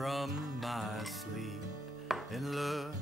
from my sleep and look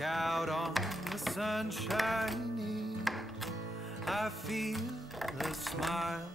out on the sun shining. I feel a smile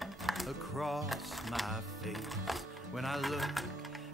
across my face when I look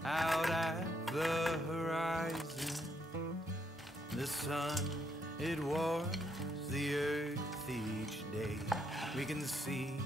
out at the horizon. The sun, it warms the earth each day. We can see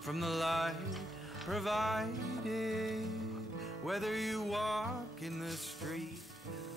from the light provided. Whether you walk in the street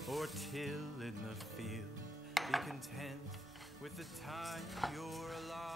or till in the field, be content with the time you're allotted.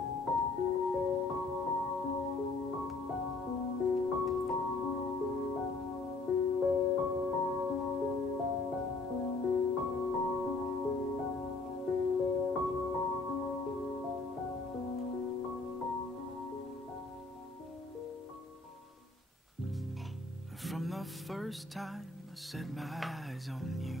From the first time I set my eyes on you,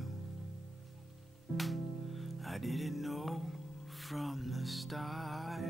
I didn't know from the start.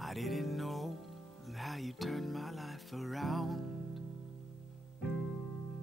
I didn't know how you turned my life around.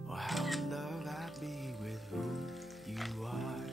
Or how in love I'd be with who you are.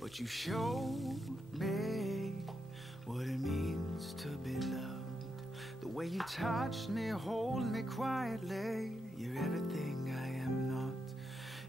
But you showed me way you touch me, hold me quietly. You're everything I am not.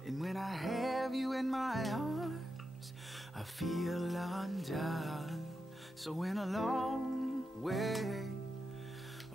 And when I have you in my arms, I feel undone. So in a long way,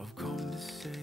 I've come to say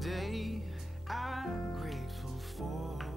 day I'm grateful for.